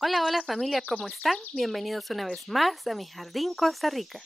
Hola, hola familia, ¿cómo están? Bienvenidos una vez más a mi jardín Costa Rica.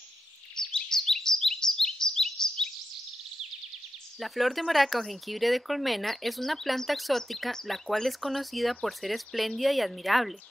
La flor de maraca o jengibre de colmena es una planta exótica la cual es conocida por ser espléndida y admirable,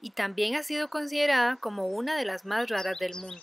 y también ha sido considerada como una de las más raras del mundo.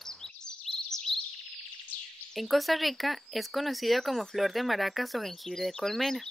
En Costa Rica es conocida como flor de maracas o jengibre de colmena,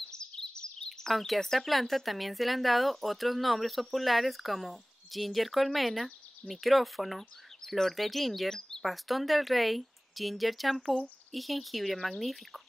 aunque a esta planta también se le han dado otros nombres populares como ginger colmena, micrófono, flor de ginger, pastón del rey, ginger champú y jengibre magnífico.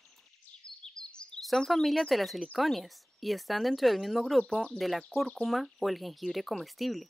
Son familias de las siliconias y están dentro del mismo grupo de la cúrcuma o el jengibre comestible.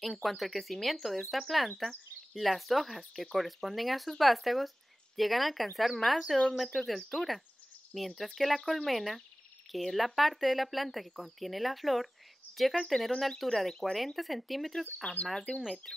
En cuanto al crecimiento de esta planta, las hojas que corresponden a sus vástagos llegan a alcanzar más de 2 metros de altura, mientras que la colmena, que es la parte de la planta que contiene la flor, llega al tener una altura de 40 centímetros a más de un metro.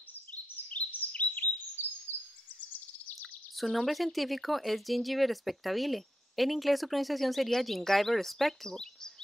Su nombre científico es Gingiber spectabile. En inglés su pronunciación sería Gingiber respectable,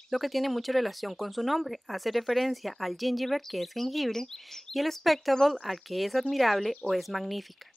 lo que tiene mucha relación con su nombre. Hace referencia al gingiber, que es jengibre, y el spectable, al que es admirable o es magnífica.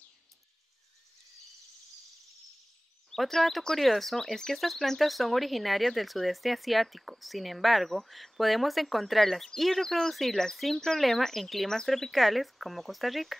Otro dato curioso es que estas plantas son originarias del sudeste asiático, sin embargo, podemos encontrarlas y reproducirlas sin problema en climas tropicales como Costa Rica.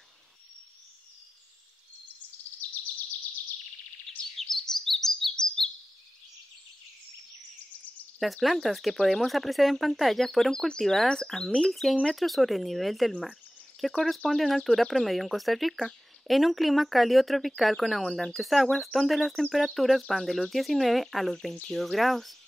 Las plantas que podemos apreciar en pantalla fueron cultivadas a 1100 metros sobre el nivel del mar, que corresponde a una altura promedio en Costa Rica, en un clima cálido tropical con abundantes aguas donde las temperaturas van de los 19 a los 22 grados.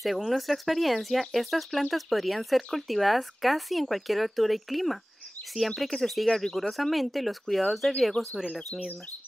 Según nuestra experiencia, estas plantas podrían ser cultivadas casi en cualquier altura y clima, siempre que se siga rigurosamente los cuidados de riego sobre las mismas.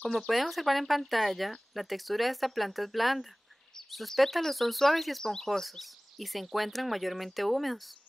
Como pueden observar en pantalla, la textura de esta planta es blanda. Sus pétalos son suaves y esponjosos y se encuentran mayormente húmedos.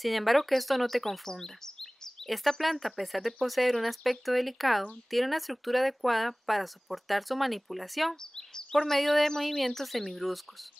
Sin embargo, que esto no te confunda. Esta planta, a pesar de poseer un aspecto delicado, tiene una estructura adecuada para soportar su manipulación por medio de movimientos semibruscos,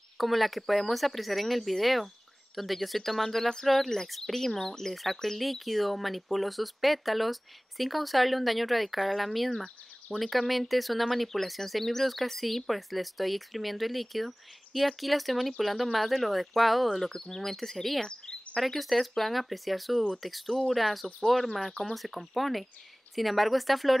como la que podemos apreciar en el video, donde yo estoy tomando la flor, la exprimo, le saco el líquido, manipulo sus pétalos sin causarle un daño radical a la misma. Únicamente es una manipulación semibrusca, sí, pues le estoy exprimiendo el líquido y aquí la estoy manipulando más de lo adecuado o de lo que comúnmente se haría, para que ustedes puedan apreciar su textura, su forma, cómo se compone. Sin embargo, esta flor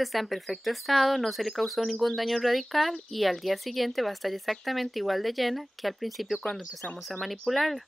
está en perfecto estado, no se le causó ningún daño radical y al día siguiente va a estar exactamente igual de llena que al principio cuando empezamos a manipularla.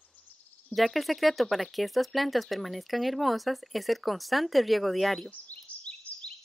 Ya que el secreto para que estas plantas permanezcan hermosas es el constante riego diario.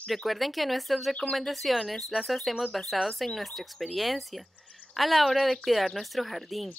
Recuerden que nuestras recomendaciones las hacemos basados en nuestra experiencia a la hora de cuidar nuestro jardín.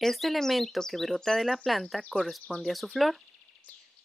Este elemento que brota de la planta corresponde a su flor,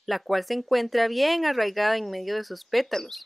la cual se encuentra bien arraigada en medio de sus pétalos.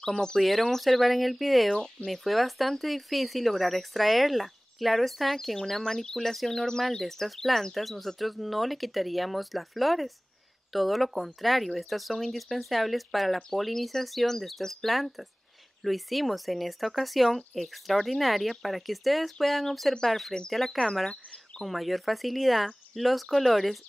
Como pudieron observar en el video, me fue bastante difícil lograr extraerla. Claro está que en una manipulación normal de estas plantas nosotros no le quitaríamos las flores. Todo lo contrario, estas son indispensables para la polinización de estas plantas. Lo hicimos en esta ocasión extraordinaria para que ustedes puedan observar frente a la cámara con mayor facilidad los colores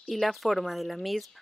y la forma de la misma.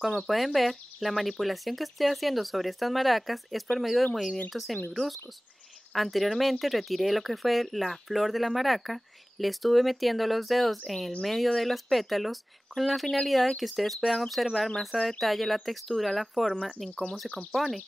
Como pueden ver, la manipulación que estoy haciendo sobre estas maracas es por medio de movimientos semibruscos. Anteriormente retiré lo que fue la flor de la maraca, le estuve metiendo los dedos en el medio de los pétalos con la finalidad de que ustedes puedan observar más a detalle la textura, la forma en cómo se compone.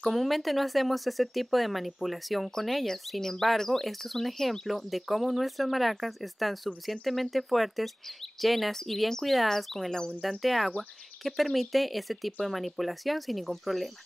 Comúnmente no hacemos ese tipo de manipulación con ellas, sin embargo, esto es un ejemplo de cómo nuestras maracas están suficientemente fuertes, llenas y bien cuidadas con el abundante agua que permite este tipo de manipulación sin ningún problema.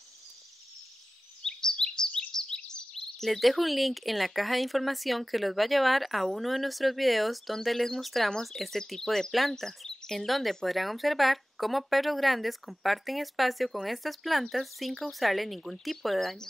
Les dejo un link en la caja de información que los va a llevar a uno de nuestros videos donde les mostramos este tipo de plantas en donde podrán observar cómo perros grandes comparten espacio con estas plantas sin causarle ningún tipo de daño.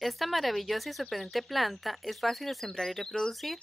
Esta maravillosa y sorprendente planta es fácil de sembrar y reproducir.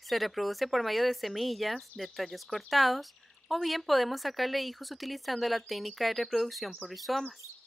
Se reproduce por medio de semillas, de tallos cortados o bien podemos sacarle hijos utilizando la técnica de reproducción por rizomas.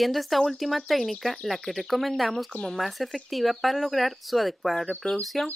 Siendo esta última técnica la que recomendamos como más efectiva para lograr su adecuada reproducción,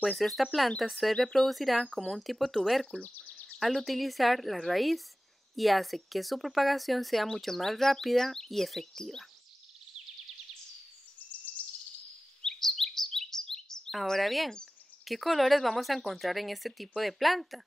pues esta planta se reproducirá como un tipo tubérculo al utilizar la raíz y hace que su propagación sea mucho más rápida y efectiva. Ahora bien, ¿qué colores vamos a encontrar en este tipo de planta?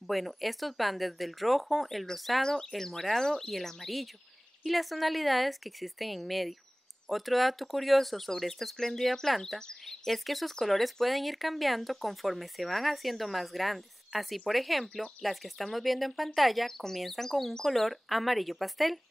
Bueno, estos van desde el rojo, el rosado, el morado y el amarillo, y las tonalidades que existen en medio. Otro dato curioso sobre esta espléndida planta es que sus colores pueden ir cambiando conforme se van haciendo más grandes. Así, por ejemplo, las que estamos viendo en pantalla comienzan con un color amarillo pastel,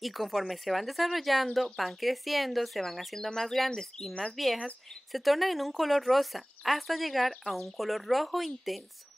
y conforme se van desarrollando, van creciendo, se van haciendo más grandes y más viejas, se tornan en un color rosa hasta llegar a un color rojo intenso.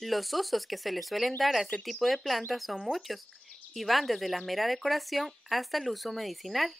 Los usos que se le suelen dar a este tipo de plantas son muchos y van desde la mera decoración hasta el uso medicinal.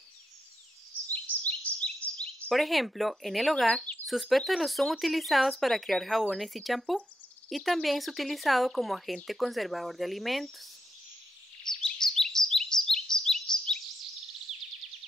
Por ejemplo, en el hogar, sus pétalos son utilizados para crear jabones y champú y también es utilizado como agente conservador de alimentos.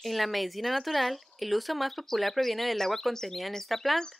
En la medicina natural, el uso más popular proviene del agua contenida en esta planta,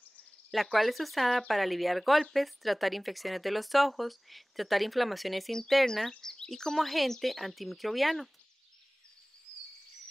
la cual es usada para aliviar golpes, tratar infecciones de los ojos, tratar inflamaciones internas y como agente antimicrobiano.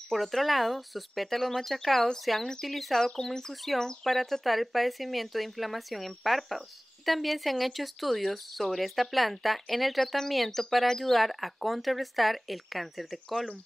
Por otro lado, sus pétalos machacados se han utilizado como infusión para tratar el padecimiento de inflamación en párpados. También se han hecho estudios sobre esta planta en el tratamiento para ayudar a contrarrestar el cáncer de colon.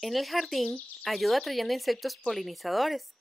En el jardín ayuda atrayendo insectos polinizadores,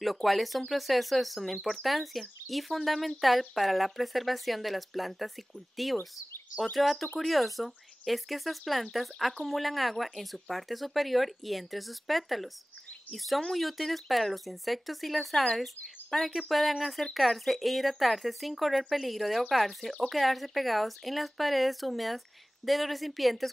lo cual es un proceso de suma importancia y fundamental para la preservación de las plantas y cultivos. Otro dato curioso es que estas plantas acumulan agua en su parte superior y entre sus pétalos, y son muy útiles para los insectos y las aves para que puedan acercarse e hidratarse sin correr peligro de ahogarse o quedarse pegados en las paredes húmedas de los recipientes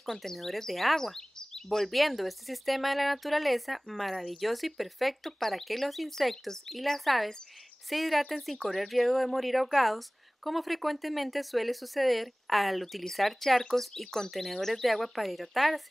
contenedores de agua, volviendo este sistema de la naturaleza maravilloso y perfecto para que los insectos y las aves se hidraten sin correr riesgo de morir ahogados, como frecuentemente suele suceder al utilizar charcos y contenedores de agua para hidratarse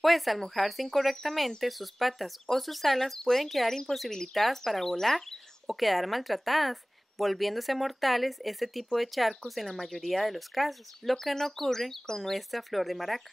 pues al mojarse incorrectamente sus patas o sus alas pueden quedar imposibilitadas para volar o quedar maltratadas, volviéndose mortales este tipo de charcos en la mayoría de los casos, lo que no ocurre con nuestra flor de maraca.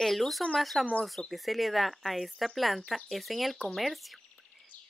El uso más famoso que se le da a esta planta es en el comercio.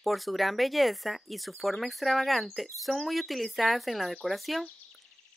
Por su gran belleza y su forma extravagante, son muy utilizadas en la decoración.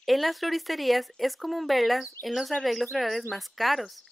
En las floristerías es común verlas en los arreglos florales más caros.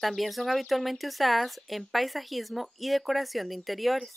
También son habitualmente usadas en paisajismo y decoración de interiores.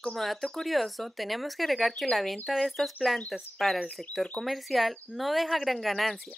Como dato curioso, tenemos que agregar que la venta de estas plantas para el sector comercial no deja gran ganancia,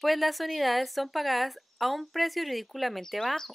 pues las unidades son pagadas a un precio ridículamente bajo.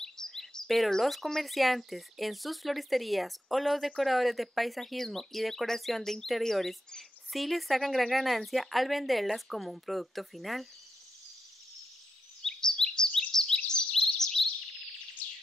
Pero los comerciantes en sus floristerías o los decoradores de paisajismo y decoración de interiores sí les sacan gran ganancia al venderlas como un producto final.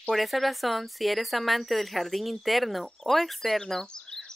Por esa razón, si eres amante del jardín interno o externo,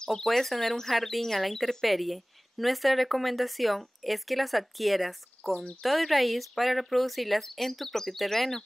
o puedes tener un jardín a la intemperie, nuestra recomendación es que las adquieras con todo y raíz para reproducirlas en tu propio terreno.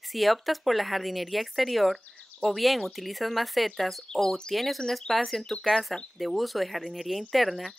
Si optas por la jardinería exterior, o bien utilizas macetas o tienes un espacio en tu casa de uso de jardinería interna,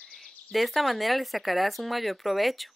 de esta manera le sacarás un mayor provecho,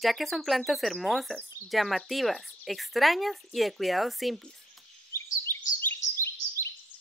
ya que son plantas hermosas, llamativas, extrañas y de cuidados simples.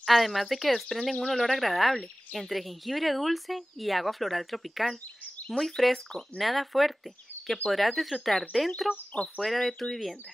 Además de que desprenden un olor agradable, entre jengibre dulce y agua floral tropical, muy fresco, nada fuerte, que podrás disfrutar dentro o fuera de tu vivienda.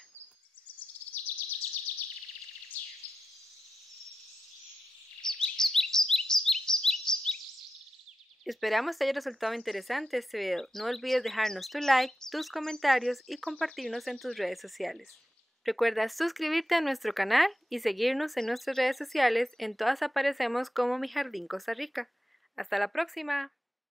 Esperamos te haya resultado interesante este video. No olvides dejarnos tu like, tus comentarios y compartirnos en tus redes sociales. Recuerda suscribirte a nuestro canal y seguirnos en nuestras redes sociales. En todas aparecemos como Mi Jardín Costa Rica. Hasta la próxima.